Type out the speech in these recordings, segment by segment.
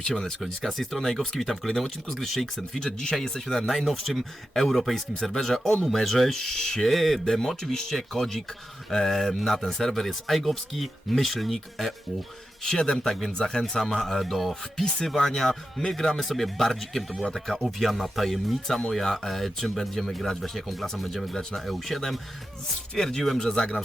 Siemaneczko, Liska z tej strony Jagowski, witam w kolejnym odcinku z gry Shakes and Fidget. Dzisiaj jesteśmy na najnowszym europejskim serwerze o numerze 7. Oczywiście kodzik e, na ten serwer jest Ajgowski, myślnik EU. 7, tak więc zachęcam e, do wpisywania. My gramy sobie bardzikiem, to była taka owiana tajemnica moja, e, czym będziemy grać, właśnie jaką klasą będziemy grać na EU7. Stwierdziłem, że zagram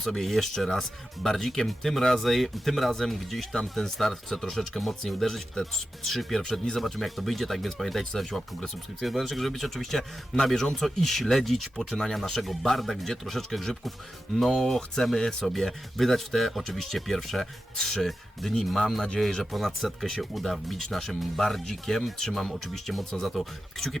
sobie jeszcze raz bardzikiem. Tym razem, tym razem gdzieś tam ten start chcę troszeczkę mocniej uderzyć w te trz- trzy pierwsze dni. Zobaczymy jak to wyjdzie, tak więc pamiętajcie zostawić łapkę w górę, subskrypcję, dzwoneczek, żeby być oczywiście na bieżąco i śledzić poczynania naszego barda, gdzie troszeczkę grzybków no chcemy sobie wydać w te oczywiście pierwsze trzy dni. Mam nadzieję, że ponad setkę się uda wbić naszym bardzikiem. Trzymam oczywiście mocno za to kciuki.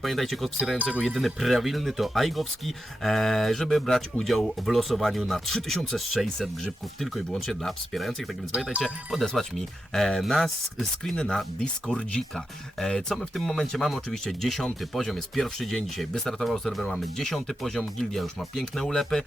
Pamiętajcie, kod wspierającego jedyny prawilny to Ajgowski, e, żeby brać udział w losowaniu na 3600 grzybków tylko i wyłącznie dla wspierających. Tak więc pamiętajcie, podesłać mi e, na screeny na Discordzika. E, co my w tym momencie mamy? Oczywiście 10 poziom, jest pierwszy dzień dzisiaj. Wystartował serwer, mamy 10 poziom, gildia już ma piękne ulepy.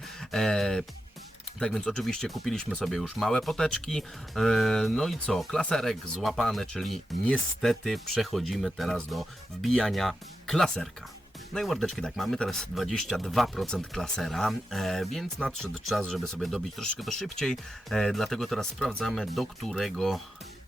Tak więc oczywiście kupiliśmy sobie już małe poteczki. E, No i co? Klaserek złapany, czyli niestety przechodzimy teraz do wbijania klaserka. No i mordeczki tak, mamy teraz 22% klasera, e, więc nadszedł czas, żeby sobie dobić troszeczkę to szybciej. E, dlatego teraz sprawdzamy, do którego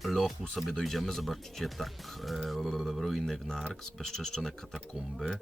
lochu sobie dojdziemy. Zobaczcie, tak, ruiny Gnarks, bezczeszczone katakumby.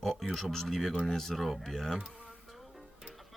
O, już obrzydliwiego nie zrobię.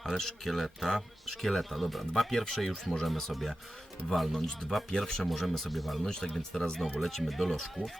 Ale szkieleta, szkieleta, dobra, dwa pierwsze już możemy sobie walnąć, dwa pierwsze możemy sobie walnąć, tak więc teraz znowu lecimy do lożków.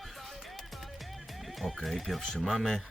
Ok, pierwszy mamy.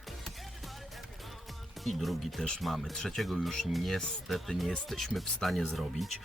I drugi też mamy. Trzeciego już niestety nie jesteśmy w stanie zrobić.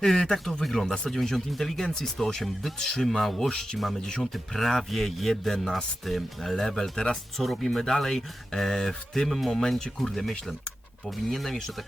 Yy, tak to wygląda. 190 inteligencji, 108 wytrzymałości, mamy 10 prawie 11 level. Teraz co robimy dalej? E, w tym momencie, kurde, myślę, powinienem jeszcze tak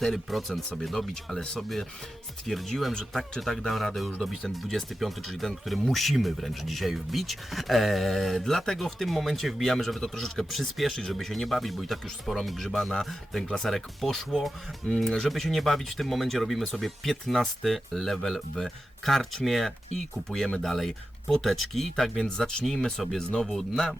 4% sobie dobić, ale sobie stwierdziłem, że tak czy tak dam radę już dobić ten 25, czyli ten, który musimy wręcz dzisiaj wbić. E, dlatego w tym momencie wbijamy, żeby to troszeczkę przyspieszyć, żeby się nie bawić, bo i tak już sporo mi grzyba na ten klaserek poszło. Mm, Żeby się nie bawić, w tym momencie robimy sobie 15 level w karczmie i kupujemy dalej poteczki, tak więc zacznijmy sobie znowu na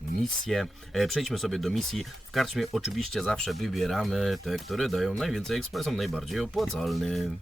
misję, e, przejdźmy sobie do misji, w karczmie oczywiście zawsze wybieramy te, które dają najwięcej są najbardziej opłacalny.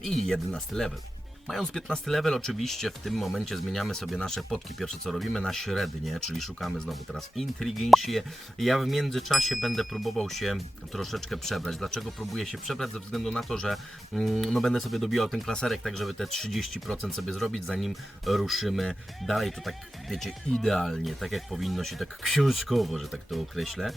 I 11 level. Mając 15 level oczywiście w tym momencie zmieniamy sobie nasze potki, pierwsze co robimy na średnie, czyli szukamy znowu teraz inteligencję. Ja w międzyczasie będę próbował się troszeczkę przebrać. Dlaczego próbuję się przebrać? Ze względu na to, że mm, no będę sobie dobijał ten klaserek tak, żeby te 30% sobie zrobić, zanim ruszymy dalej. To tak, wiecie, idealnie, tak jak powinno się, tak książkowo, że tak to określę.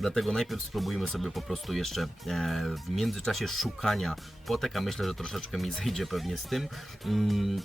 Dlatego najpierw spróbujmy sobie po prostu jeszcze e, w międzyczasie szukania potek, a myślę, że troszeczkę mi zejdzie pewnie z tym. Mm,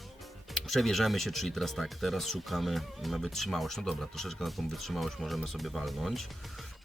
się, czyli teraz tak, teraz szukamy na wytrzymałość. No dobra, troszeczkę na tą wytrzymałość możemy sobie walnąć.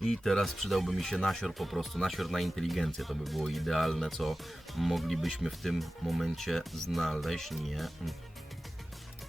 I teraz przydałby mi się nasior po prostu, nasior na inteligencję, to by było idealne, co moglibyśmy w tym momencie znaleźć. Nie.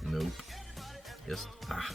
Nope. Jest. Ach.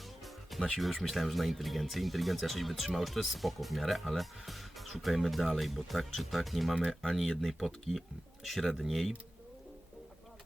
Na siłę już myślałem, że na inteligencję. Inteligencja 6 wytrzymałość to jest spoko w miarę, ale szukajmy dalej, bo tak czy tak nie mamy ani jednej potki średniej.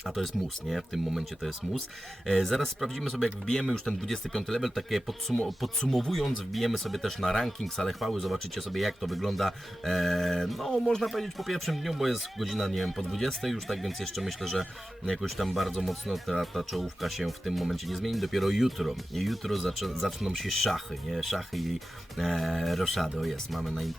A to jest mus, nie? W tym momencie to jest mus. E, zaraz sprawdzimy sobie, jak wbijemy już ten 25 level. Takie podsumo podsumowując, wbijemy sobie też na ranking sale chwały. Zobaczycie sobie, jak to wygląda. E, no, można powiedzieć po pierwszym dniu, bo jest godzina, nie wiem, po 20 już, tak więc jeszcze myślę, że jakoś tam bardzo mocno ta, ta czołówka się w tym momencie nie zmieni. Dopiero jutro. Jutro zaczną się szachy, nie? Szachy i e, roszado jest. Mamy na.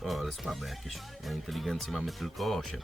O, ale słabe jakieś. Na inteligencji mamy tylko 8.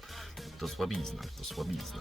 To słabizna, to słabizna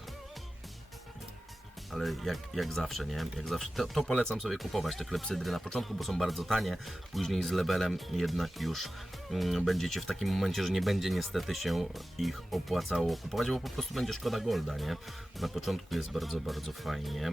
ale jak, jak zawsze, nie? Jak zawsze, to, to polecam sobie kupować te klepsydry na początku, bo są bardzo tanie, później z levelem jednak już mm, będziecie w takim momencie, że nie będzie niestety się ich opłacało kupować, bo po prostu będzie szkoda golda, nie? Na początku jest bardzo, bardzo fajnie.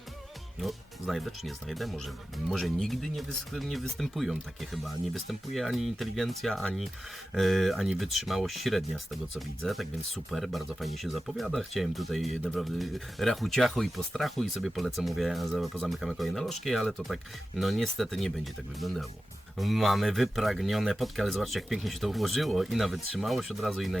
No, znajdę czy nie znajdę? Może, może nigdy nie, wys, nie występują takie chyba. Nie występuje ani inteligencja, ani, e, ani wytrzymałość średnia z tego co widzę. Tak więc super, bardzo fajnie się zapowiada. Chciałem tutaj naprawdę rachu ciachu i postrachu i sobie polecę, mówię, za- pozamykamy kolejne lożki, ale to tak, no niestety nie będzie tak wyglądało. Mamy wypragnione potki, ale zobaczcie jak pięknie się to ułożyło i na wytrzymałość od razu i na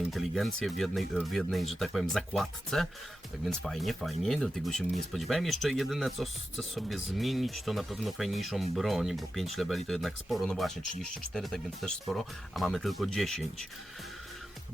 inteligencję w jednej, w jednej że tak powiem, zakładce. Tak więc fajnie, fajnie, do tego się nie spodziewałem. Jeszcze jedyne co chcę sobie zmienić to na pewno fajniejszą broń, bo 5 leveli to jednak sporo, no właśnie 34, tak więc też sporo, a mamy tylko 10.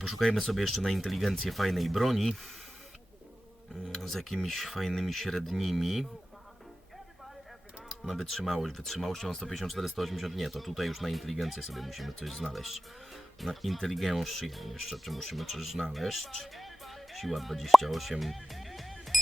Poszukajmy sobie jeszcze na inteligencję fajnej broni mm, z jakimiś fajnymi średnimi. Na wytrzymałość. Wytrzymałość mam 154, 180. Nie, to tutaj już na inteligencję sobie musimy coś znaleźć. Na inteligencję jeszcze czy musimy coś znaleźć. Siła 28.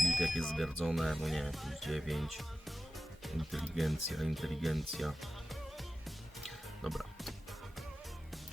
Wilk jak jest zgardzone, no nie, plus 9. Inteligencja, inteligencja.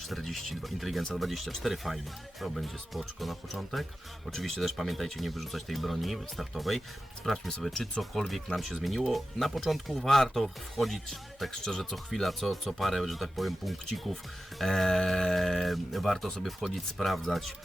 42, inteligencja 24, fajnie. To będzie spoczko na początek. Oczywiście też pamiętajcie nie wyrzucać tej broni startowej. Sprawdźmy sobie, czy cokolwiek nam się zmieniło. Na początku warto wchodzić, tak szczerze, co chwila, co, co parę, że tak powiem, punkcików. Eee, warto sobie wchodzić, sprawdzać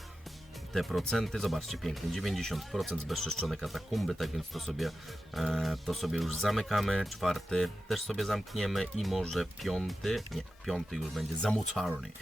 te procenty. Zobaczcie, pięknie, 90% z bezczeszczonej katakumby, tak więc to sobie, e, to sobie już zamykamy. Czwarty też sobie zamkniemy i może piąty, nie, piąty już będzie zamocarny.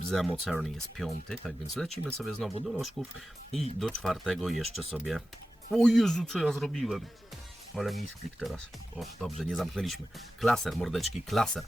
Zamocarny jest piąty, tak więc lecimy sobie znowu do lożków i do czwartego jeszcze sobie... O Jezu, co ja zrobiłem? Ale misklik teraz. O, dobrze, nie zamknęliśmy. Klaser, mordeczki, klaser.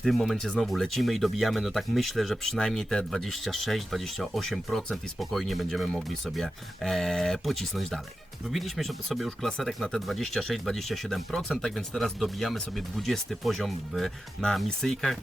W tym momencie znowu lecimy i dobijamy, no tak myślę, że przynajmniej te 26-28% i spokojnie będziemy mogli sobie e, pocisnąć dalej. Wybiliśmy sobie już klaserek na te 26-27%, tak więc teraz dobijamy sobie 20 poziom w, na misyjkach,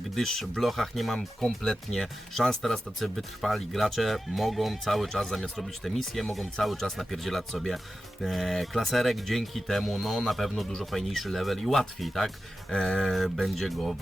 gdyż w lochach nie mam kompletnie szans. Teraz tacy wytrwali gracze mogą cały czas, zamiast robić te misje, mogą cały czas napierdzielać sobie e, klaserek. Dzięki temu, no na pewno dużo fajniejszy level i łatwiej, tak? E, będzie go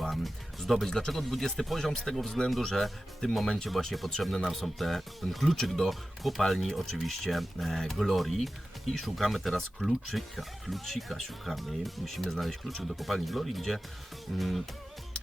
Zdobyć. Dlaczego 20 poziom? Z tego względu, że w tym momencie właśnie potrzebne nam są te, ten kluczyk do kopalni, oczywiście e, Glorii. I szukamy teraz kluczyka. Klucika szukamy. Musimy znaleźć kluczyk do kopalni Glorii, gdzie mm,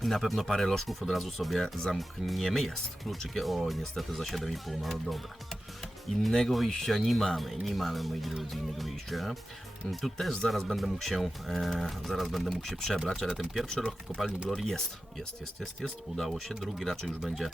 na pewno parę lożków od razu sobie zamkniemy. Jest kluczyk. O, niestety za 7,5. No dobra. Innego wyjścia nie mamy, nie mamy moi drodzy innego wyjścia. Tu też zaraz będę mógł się, e, zaraz będę mógł się przebrać, ale ten pierwszy loch w kopalni Glory jest, jest, jest, jest, jest, udało się. Drugi raczej już będzie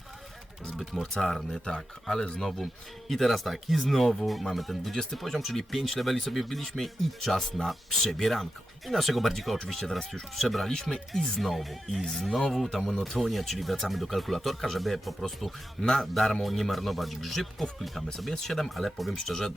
zbyt mocarny, tak, ale znowu i teraz tak, i znowu mamy ten 20 poziom, czyli 5 leveli sobie wbiliśmy i czas na przebieranko. I naszego bardzika oczywiście teraz już przebraliśmy i znowu, i znowu ta monotonia, czyli wracamy do kalkulatorka, żeby po prostu na darmo nie marnować grzybków. Klikamy sobie S7, ale powiem szczerze,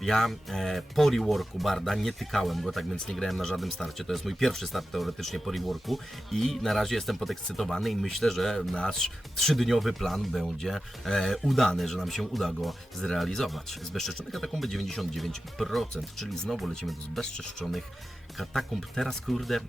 ja e, po reworku Barda nie tykałem go, tak więc nie grałem na żadnym starcie. To jest mój pierwszy start teoretycznie po reworku i na razie jestem podekscytowany i myślę, że nasz trzydniowy plan będzie e, udany, że nam się uda go zrealizować. Z bezczeszczonych katakumby 99%, czyli znowu lecimy do zbezczeszczonych katakumb. Teraz kurde,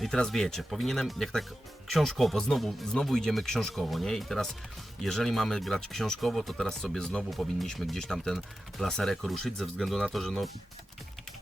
i teraz wiecie, powinienem jak tak książkowo, znowu, znowu idziemy książkowo, nie? I teraz, jeżeli mamy grać książkowo, to teraz sobie znowu powinniśmy gdzieś tam ten klaserek ruszyć, ze względu na to, że no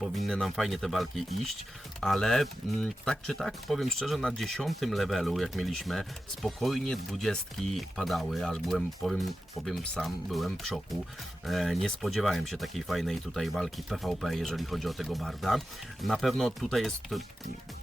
powinny nam fajnie te walki iść, ale mm, tak czy tak, powiem szczerze, na dziesiątym levelu, jak mieliśmy, spokojnie dwudziestki padały, aż byłem, powiem, powiem sam, byłem w szoku. E, nie spodziewałem się takiej fajnej tutaj walki PvP, jeżeli chodzi o tego barda. Na pewno tutaj jest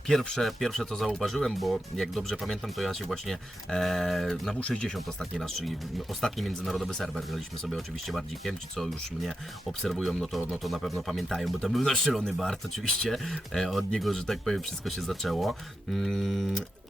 pierwsze, pierwsze co zauważyłem, bo jak dobrze pamiętam, to ja się właśnie e, na W60 ostatni raz, czyli ostatni międzynarodowy serwer graliśmy sobie oczywiście bardzikiem, ci co już mnie obserwują, no to, no to na pewno pamiętają, bo to był naszylony bard oczywiście, e, od niego, że tak powiem, wszystko się zaczęło.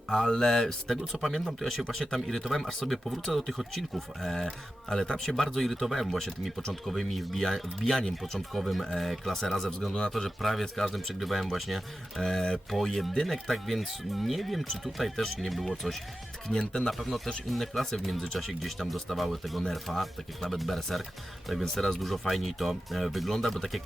Ale z tego co pamiętam, to ja się właśnie tam irytowałem, aż sobie powrócę do tych odcinków, e, ale tam się bardzo irytowałem właśnie tymi początkowymi wbija, wbijaniem początkowym e, klasera, ze względu na to, że prawie z każdym przegrywałem właśnie e, pojedynek, tak więc nie wiem, czy tutaj też nie było coś tknięte, na pewno też inne klasy w międzyczasie gdzieś tam dostawały tego nerfa, tak jak nawet Berserk, tak więc teraz dużo fajniej to e, wygląda, bo tak jak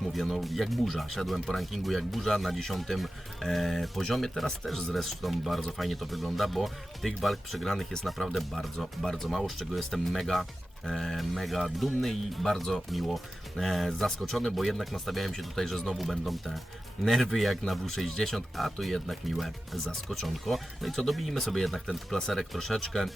mówię, no jak burza, szedłem po rankingu jak burza na dziesiątym e, poziomie, teraz też zresztą bardzo fajnie to wygląda, bo tych walk przegranych jest naprawdę bardzo, bardzo mało, z czego jestem mega e, mega dumny i bardzo miło e, zaskoczony, bo jednak nastawiałem się tutaj, że znowu będą te nerwy jak na W60, a tu jednak miłe zaskoczonko. No i co, dobijmy sobie jednak ten klaserek troszeczkę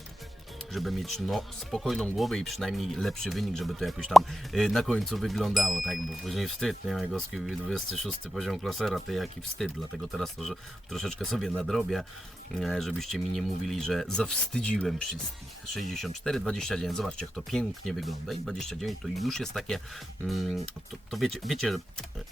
żeby mieć no, spokojną głowę i przynajmniej lepszy wynik, żeby to jakoś tam y, na końcu wyglądało, tak, bo później wstyd, nie, Majgowski 26 poziom klasera, to jaki wstyd, dlatego teraz to, że troszeczkę sobie nadrobię, e, żebyście mi nie mówili, że zawstydziłem wszystkich. 64, 29, zobaczcie jak to pięknie wygląda. I 29 to już jest takie, mm, to, to wiecie, wiecie,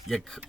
jak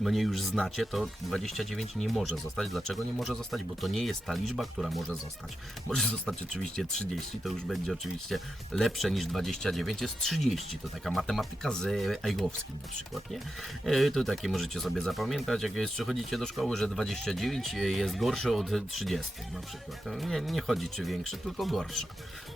mnie już znacie, to 29 nie może zostać. Dlaczego nie może zostać? Bo to nie jest ta liczba, która może zostać. Może zostać oczywiście 30, to już będzie oczywiście lepsze niż 29, jest 30. To taka matematyka z Ajgowskim na przykład, nie? E, To takie możecie sobie zapamiętać, jak jeszcze chodzicie do szkoły, że 29 jest gorsze od 30 na przykład. Nie, nie chodzi czy większe, tylko gorsza.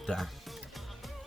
Tak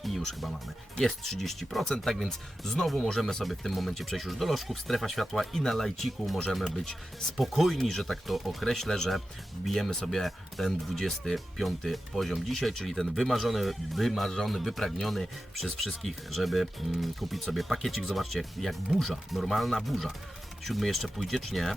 i już chyba mamy. Jest 30%, tak więc znowu możemy sobie w tym momencie przejść już do lożków, strefa światła i na lajciku możemy być spokojni, że tak to określę, że wbijemy sobie ten 25 poziom dzisiaj, czyli ten wymarzony, wymarzony, wypragniony przez wszystkich, żeby mm, kupić sobie pakiecik. Zobaczcie, jak, jak burza, normalna burza. Siódmy jeszcze pójdzie, czy nie?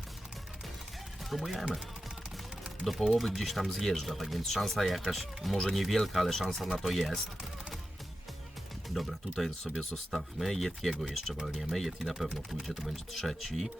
Próbujemy do połowy gdzieś tam zjeżdża, tak więc szansa jakaś, może niewielka, ale szansa na to jest. Dobra, tutaj sobie zostawmy. Yetiego jeszcze walniemy. Yeti na pewno pójdzie, to będzie trzeci.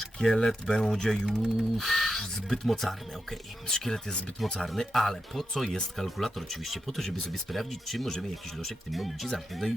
Szkielet będzie już zbyt mocarny, ok. Szkielet jest zbyt mocarny, ale po co jest kalkulator? Oczywiście po to, żeby sobie sprawdzić, czy możemy jakiś lożek w tym momencie zamknąć. No i,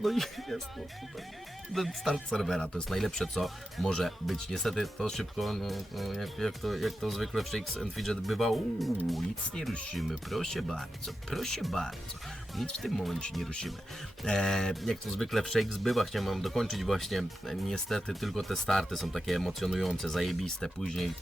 no i jest to tutaj. Ten start serwera to jest najlepsze, co może być. Niestety to szybko, no, no jak, jak, to, jak to zwykle w Shakes and Fidget bywa, uuu, nic nie ruszymy, proszę bardzo, proszę bardzo. Nic w tym momencie nie ruszymy. E, jak to zwykle w Shakes bywa, chciałem dokończyć właśnie, niestety tylko te starty są takie emocjonujące, zajebiste, później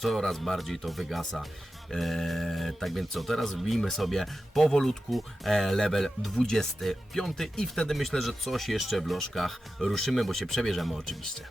coraz bardziej to wygasa. Eee, tak więc co, teraz wbijmy sobie powolutku e, level 25 i wtedy myślę, że coś jeszcze w lożkach ruszymy, bo się przebierzemy oczywiście.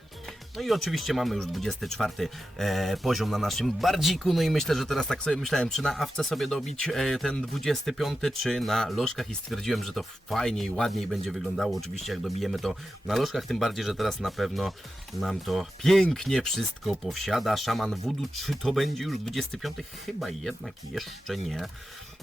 No i oczywiście mamy już 24 e, poziom na naszym bardziku, no i myślę, że teraz tak sobie myślałem, czy na awce sobie dobić e, ten 25, czy na lożkach i stwierdziłem, że to fajniej, ładniej będzie wyglądało oczywiście jak dobijemy to na lożkach, tym bardziej, że teraz na pewno nam to pięknie wszystko powsiada. Szaman Voodoo, czy to będzie już 25? Chyba jednak jeszcze nie.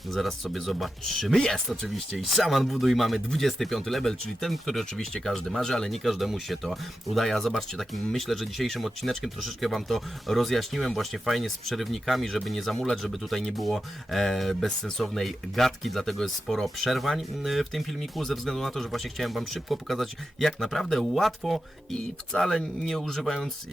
Zaraz sobie zobaczymy. Jest oczywiście i Szaman Voodoo i mamy 25 level, czyli ten, który oczywiście każdy marzy, ale nie każdemu się to udaje. A zobaczcie, takim myślę, że dzisiejszym odcineczkiem troszeczkę Wam to rozjaśniłem właśnie fajnie z przerywnikami, żeby nie zamulać, żeby tutaj nie było e, bezsensownej gadki, dlatego jest sporo przerwań w tym filmiku, ze względu na to, że właśnie chciałem Wam szybko pokazać, jak naprawdę łatwo i wcale nie używając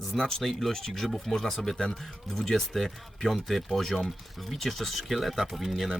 znacznej ilości grzybów można sobie ten 25 poziom wbić. Jeszcze z szkieleta powinienem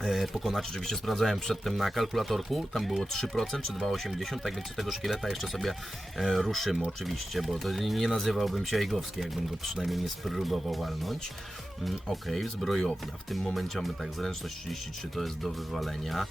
e, pokonać. Oczywiście sprawdzałem przedtem na kalkulatorku, tam było 3% czy 2,80, tak więc do tego szkieleta jeszcze sobie e, ruszymy oczywiście, bo to nie nazywałbym się Ejgowski, jakbym go przynajmniej nie spróbował walnąć. Mm, ok, zbrojownia. W tym momencie mamy tak, zręczność 33 to jest do wywalenia.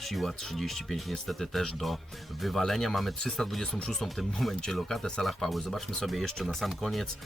Siła 35 niestety też do wywalenia. Mamy 326 w tym momencie lokatę, sala chwały. Zobaczmy sobie jeszcze na sam koniec.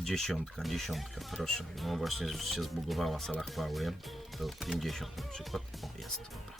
Dziesiątka, dziesiątka, proszę. No właśnie, że się zbugowała sala chwały. To 50 na przykład. O, jest, dobra.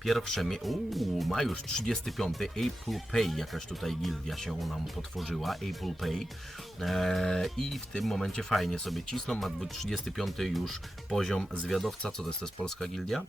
Pierwsze mi... Uuu, ma już 35. Apple Pay, jakaś tutaj gildia się nam potworzyła. Apple Pay. Eee, I w tym momencie fajnie sobie cisną. Ma 35 już poziom zwiadowca. Co to jest? To jest polska gildia?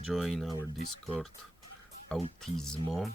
Join our Discord. Autismo.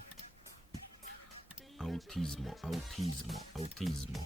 Autismo, autismo, autismo.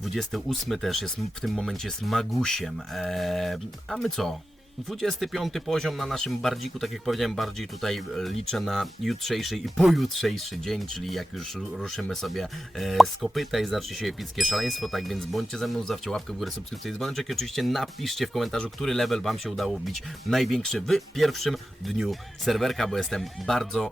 28 też jest w tym momencie jest Magusiem. Eee, a my co? 25 poziom na naszym bardziku, tak jak powiedziałem, bardziej tutaj e, liczę na jutrzejszy i pojutrzejszy dzień, czyli jak już ruszymy sobie e, z kopyta i zacznie się epickie szaleństwo, tak więc bądźcie ze mną, zawsze łapkę w górę, subskrypcję i dzwoneczek. I oczywiście napiszcie w komentarzu, który level Wam się udało wbić największy w pierwszym dniu serwerka, bo jestem bardzo,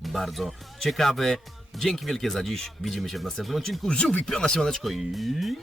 bardzo ciekawy. Dzięki wielkie za dziś, widzimy się w następnym odcinku, żółwik, piona, siemaneczko i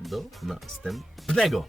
do następnego!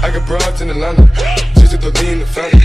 I got broads in Atlanta, just to lean the family.